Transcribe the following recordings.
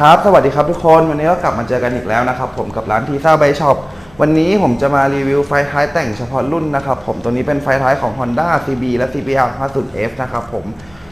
ครับ สวัสดีครับทุกคน วันนี้ก็กลับมาเจอกันอีกแล้วนะครับ ผมกับร้านทีซ่าไบช็อป วันนี้ผมจะมารีวิวไฟท้ายแต่งเฉพาะรุ่นนะครับ ผม ตัวนี้เป็นไฟท้ายของ Honda CB และ CBR 50F นะครับผม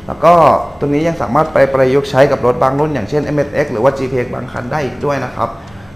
แล้วก็ตัวนี้ยังสามารถไปประยุกต์ใช้กับรถบางรุ่นอย่างเช่น MSX หรือว่า GPX บางคันได้อีกด้วยนะครับ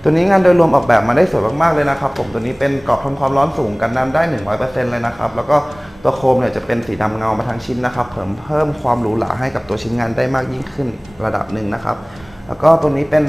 ตัวนี้งานโดยรวมออกแบบมาได้สวยมากๆเลยนะครับ ผม ตัวนี้เป็นกรอบทนความร้อนสูงกันน้ำได้ 100%เลยนะครับ แล้วก็ตัวโคมเนี่ยจะเป็นสีดำเงามาทั้งชิ้นนะครับ เพิ่มเพิ่มความหรูหราให้กับตัวชิ้นงานได้มากยิ่งขึ้นระดับหนึ่งนะครับ แล้วก็ตัวนี้เป็น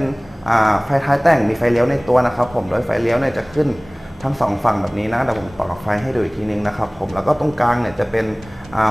ไฟท้ายแต่งมีไฟเลี้ยวในตัวนะครับผมโดยไฟเลี้ยวเนี่ยจะขึ้นทั้งสองฝั่งแบบนี้นะเดี๋ยวผมต่อไฟให้ดูอีกทีนึงนะครับผมแล้วก็ตรงกลางเนี่ยจะเป็น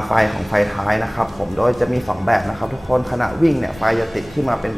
ไฟของไฟท้ายนะครับผมโดยจะมีสองแบบนะครับ ทุกคนขณะวิ่งเนี่ยไฟจะติดขึ้นมาเป็น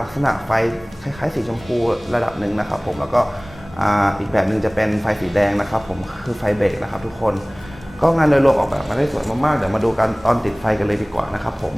ลักษณะไฟคล้ายๆสีชมพูระดับหนึ่งนะครับผมแล้วก็อีกแบบหนึ่งจะเป็นไฟสีแดงนะครับ ผมคือไฟเบรกนะครับ ทุกคนก็งานโดยรวมออกแบบมาได้สวยมากๆเดี๋ยวมาดูกันตอนติดไฟกันเลยดีกว่านะครับผม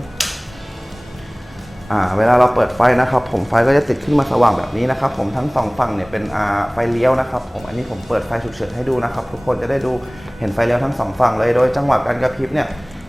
เวลาเราเปิดไฟนะครับ ผมไฟก็จะติดขึ้นมาสว่างแบบนี้นะครับ ผมทั้งสองฝั่งเนี่ยเป็นอ่าไฟเลี้ยวนะครับ ผมอันนี้ผมเปิดไฟฉุกเฉินให้ดูนะครับ ทุกคนจะได้ดูเห็นไฟเลี้ยวทั้งสองฝั่งเลยโดยจังหวะการกระพริบเนี่ย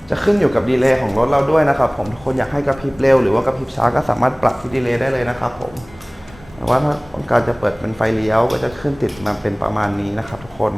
จะขึ้นอยู่กับดีเลย์ของรถเราด้วยนะครับ ผมทุกคนอยากให้กระพริบเร็วหรือว่ากระพริบช้าก็สามารถปรับที่ดีเลย์ได้เลยนะครับ ผมแต่ว่าถ้าต้องการจะเปิดเป็นไฟเลี้ยวก็จะขึ้นติดมาเป็นประมาณนี้นะครับ ทุกคน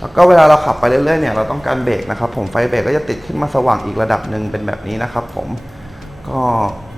แล้วก็เวลาเราขับไปเรื่อยๆเนี่ยเราต้องการเบรกนะครับ ผมไฟเบรกก็จะติดขึ้นมาสว่างอีกระดับหนึ่งเป็นแบบนี้นะครับ ผม ก็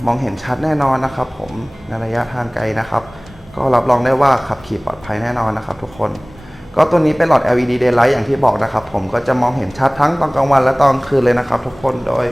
มองเห็นชัดแน่นอนนะครับ ผมในระยะทางไกลนะครับ ก็รับรองได้ว่าขับขี่ปลอดภัยแน่นอนนะครับ ทุกคน ก็ตัวนี้เป็นหลอด LED daylight อย่างที่บอกนะครับ ผมก็จะมองเห็นชัดทั้งตอนกลางวันและตอนกลางคืนเลยนะครับ ทุกคนโดย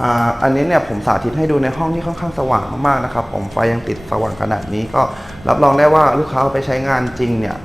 อ,อันนี้เนี่ยผมสาธิตให้ดูในห้องที่ค่อนข้างสว่างมากๆนะครับ ผมไฟยังติดสว่างขนาดนี้ก็รับรองได้ว่าลูกค้าไปใช้งานจริงเนี่ย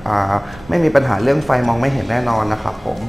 ไม่มีปัญหาเรื่องไฟมองไม่เห็นแน่นอนนะครับ ผม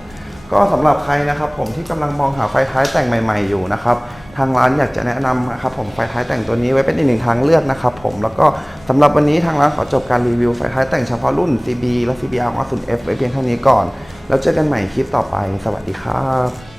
ก็สำหรับใครนะครับผมที่กำลังมองหาไฟท้ายแต่งใหม่ๆอยู่นะครับทางร้านอยากจะแนะนำนะครับผมไฟท้ายแต่งตัวนี้ไว้เป็นอีกหนึ่งทางเลือกนะครับผมแล้วก็สำหรับวันนี้ทางร้านขอจบการรีวิวไฟท้ายแต่งเฉพาะรุ่น CB และ CBR 10F ไว้เพียงเท่านี้ก่อน แล้วเจอกันใหม่คลิปต่อไป สวัสดีครับ